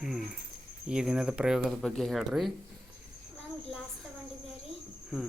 ಹ್ಞೂ ಈ ದಿನದ ಪ್ರಯೋಗದ ಬಗ್ಗೆ ಹೇಳ್ರಿ. ನಾನು ಗ್ಲಾಸ್ ತಗೊಂಡಿದ್ದೆ ರೀ. ಹ್ಞೂ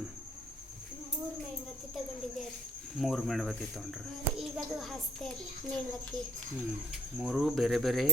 ಮೂರು ಮೇಣಬತ್ತಿ ತಗೊಂಡಿದ್ದೆ ರೀ. ಮೂರು ಮೇಣಬತ್ತಿ ತೊಗೊಂಡ್ರಿ. ಈಗ ಅದು ಹಚ್ತೆ ರೀ ಮೇಣಬತ್ತಿ. ಹ್ಞೂ ಮೂರು ಬೇರೆ ಬೇರೆ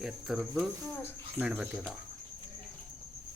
ಎತ್ತರದ್ದು ಮೇಣಬತ್ತಿ ಅದಾವ.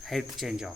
ಹೈಟ್ ಚೇಂಜ್ ಅವ.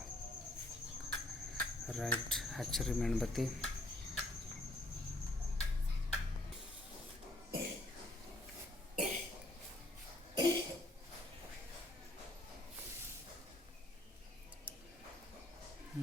ರೈಟ್ ಹಚ್ಚರಿ ಮೇಣಬತ್ತಿ.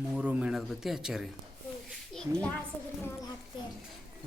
ಮೂರು ಮೇಣದ ಹಚ್ಚರಿ. ಹ್ಞೂ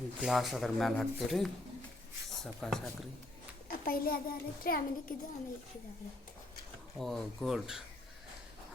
ಈ ಗ್ಲಾಸ್ ಅದ್ರ ಮೇಲೆ ಹಾಕ್ತೀರಿ. ಸಪಾಸ್ ಹಾಕ್ರಿ ಪೈಲೆ ಅದಾರ ರೀ ಆಮೇಲೆ ಇದು ಆಮೇಲೆ ಓ ಗುಡ್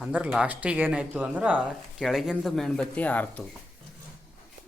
ಅಂದ್ರೆ ಲಾಸ್ಟಿಗೆ ಏನಾಯಿತು ಅಂದ್ರೆ ಕೆಳಗಿಂದ ಮೇಣಬತ್ತಿ ಆರ್ತು.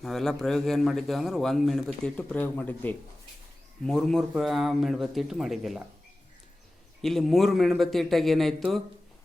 ನಾವೆಲ್ಲ ಪ್ರಯೋಗ ಏನು ಮಾಡಿದ್ದೇವೆ ಅಂದ್ರೆ ಒಂದು ಮೇಣಬತ್ತಿ ಇಟ್ಟು ಪ್ರಯೋಗ ಮಾಡಿದ್ದೆ. ಮೂರು ಮೂರು ಪ್ರ ಮೇಣಬತ್ತಿ ಇಟ್ಟು ಮಾಡಿದ್ದಿಲ್ಲ. ಇಲ್ಲಿ ಮೂರು ಮೇಣಬತ್ತಿ ಇಟ್ಟಾಗ ಏನಾಯಿತು?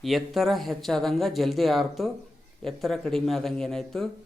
ಎತ್ತರ ಹೆಚ್ಚಾದಂಗೆ ಜಲ್ದಿ ಆರ್ತು. ಎತ್ತರ ಕಡಿಮೆ ಆದಂಗೆ ಏನಾಯಿತು?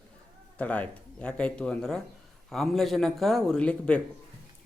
ತಡ ಆಯಿತು. ಯಾಕಾಯಿತು ಅಂದ್ರೆ ಆಮ್ಲಜನಕ ಉರಿಲಿಕ್ಕೆ ಬೇಕು.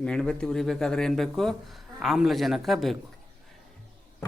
ಮೇಣಬತ್ತಿ ಉರಿಬೇಕಾದ್ರೆ ಏನು ಬೇಕು? ಆಮ್ಲಜನಕ ಬೇಕು.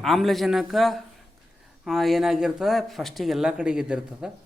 ಆಮ್ಲಜನಕ ಏನಾಗಿರ್ತದೆ? ಫಸ್ಟಿಗೆ ಎಲ್ಲ ಕಡೆಗೆ ಇದ್ದಿರ್ತದೆ.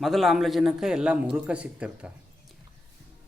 ಮೊದಲು ಆಮ್ಲಜನಕ, ಎಲ್ಲ ಮುರುಕ ಸಿಗ್ತಿರ್ತದೆ.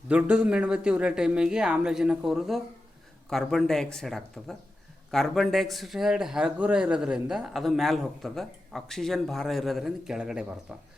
ದೊಡ್ಡದು ಮೇಣಬತ್ತಿ ಉರಿಯೋ ಟೈಮಿಗೆ ಆಮ್ಲಜನಕ ಉರಿದು ಕಾರ್ಬನ್ ಡೈಆಕ್ಸೈಡ್ ಆಗ್ತದೆ. ಕಾರ್ಬನ್ ಡೈಆಕ್ಸೈಡ್ ಹಗುರ ಇರೋದ್ರಿಂದ ಅದು ಮ್ಯಾಲೆ ಹೋಗ್ತದೆ. ಆಕ್ಸಿಜನ್ ಭಾರ ಇರೋದ್ರಿಂದ ಕೆಳಗಡೆ ಬರ್ತದೆ.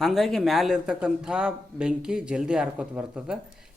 ಹಾಗಾಗಿ ಮ್ಯಾಲೆ ಇರ್ತಕ್ಕಂಥ ಬೆಂಕಿ ಜಲ್ದಿ ಹಾರ್ಕೋತ ಬರ್ತದೆ.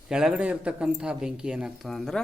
ಕೆಳಗಡೆ ಇರ್ತಕ್ಕಂಥ ಬೆಂಕಿ ಏನಾಗ್ತದೆ ಅಂದ್ರೆ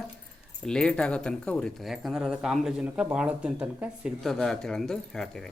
ಲೇಟ್ ಆಗೋ ತನಕ ಉರಿತದೆ. ಯಾಕಂದ್ರೆ ಅದಕ್ಕೆ ಆಮ್ಲಜನಕ ಭಾಳ ಹೊತ್ತಿನ ತನಕ ಸಿಗ್ತದೆ ಅಂತೇಳಂದು ಹೇಳ್ತೀವಿ